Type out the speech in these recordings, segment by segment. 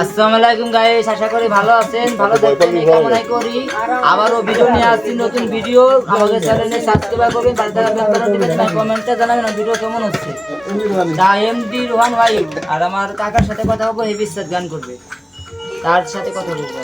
আসসালামু আলাইকুম গাইস আশা করি ভালো আছেন ভালো থাকবেন এই কামনাই করি। আবারও ভিডিও নিয়ে আসছি নতুন ভিডিও আমাদের চ্যানেলে সাবস্ক্রাইব করবেন পাশে থাকা বেল বাটন টিপে কমেন্টে জানাবেন ভিডিও কেমন হচ্ছে? দা এমডি রোহান ভাই আর আমার কাকার সাথে কথা বলব হেভি স্যার গান করবে। তার সাথে কথা বলব।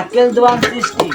আকেল দোয়ান সৃষ্টি।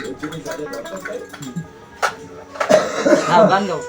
হ্যাঁ গান গাও।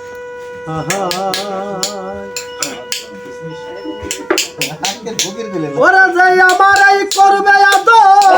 ওরা যাই আমার এই করবে আদর,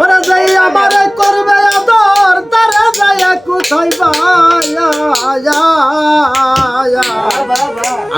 ওরা যাই আমার এই করবে আদর, তারা যায় কোথায়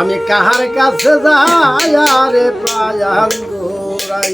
আমি কাহার কাছে যাই রে পায়াল গোরাই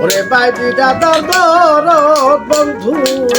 ওরে বাইবি দাদার দর বন্ধু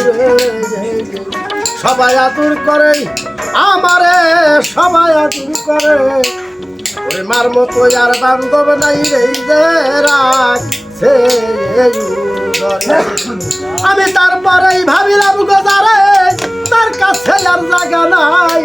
রে। সবাই আদর করে আমারে সবাই আদর করে ওরে মার মতো আর বান্ধব নাই রে রাখছে। আমি তারপরেই ভাবিলাম গোজারে তার কাছে আর জায়গা নাই,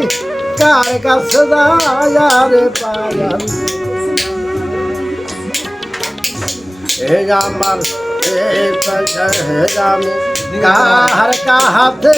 কার কাছে যায় রে পায়াল হে আমার, হে পয়সা হে আমি কাহার কাহাতে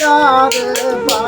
যায় রে পা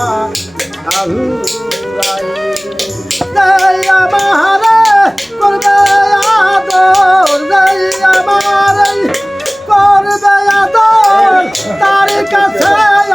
আল্লাহ। জয় আমারে করবে আদর জয় আমারে করবে আদর, তার কাছে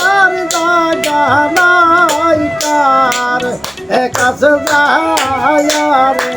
আর জায়গা নাই কার এ কাছে যায় রে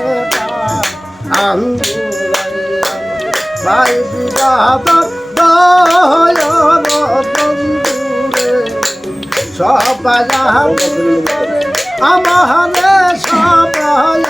ভাই বন্ধুরে সবাই আমারে সবাই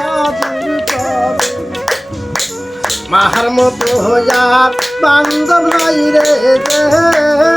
মাহার মতো হইয়ার বান্ধব নাই রে যে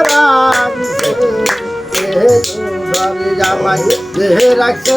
রাখছে যে ধরে জামাই যে রাখছে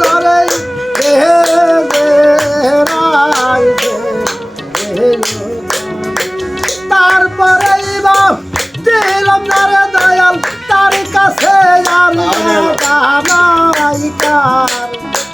ধরে যে রাখছে যে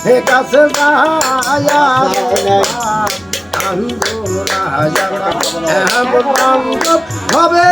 হে কাছে হবে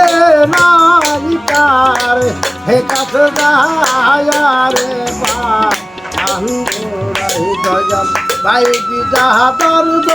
নাইকার হে কাছে রে ভাই বিদা দর্দ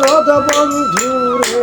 রোদ বন্ধুরে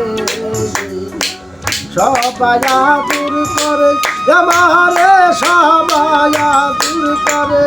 সবায়া দূর করে আমারে সবায়া দূর করে।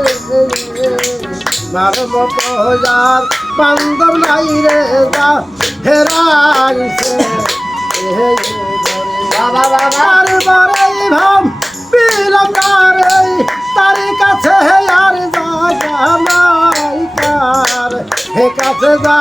মার মতো যার বান্ধব নাই রে যা, হেরাইছে। বাবা বাবা আর বারে ভাম পিলাম না রে তার কাছে আর জায়গা নাই কার। হে রে বা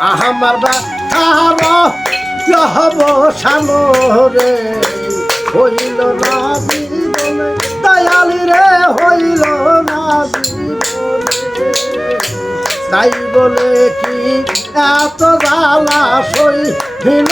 আমার বা কার যহব সানো রে। হইল না দয়াল রে, হইল না তাই বলে কি এত জ্বালা সইল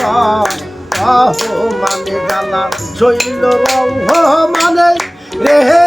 রহ মানে জ্বালা সইল রহ মানে রে।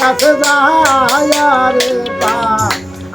কাছে যায় রে পা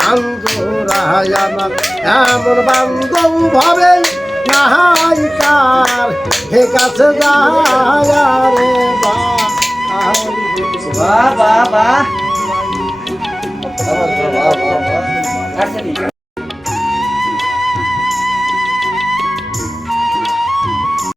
আঙ্গুরায় আমার এমন বান্ধব ভাবে নাহাই কার? হে কাছে যায় রে বা বাহ বাহ বাহ।